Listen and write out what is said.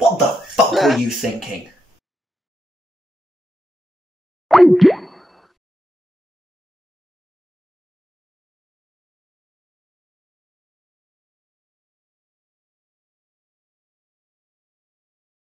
What the fuck were you thinking?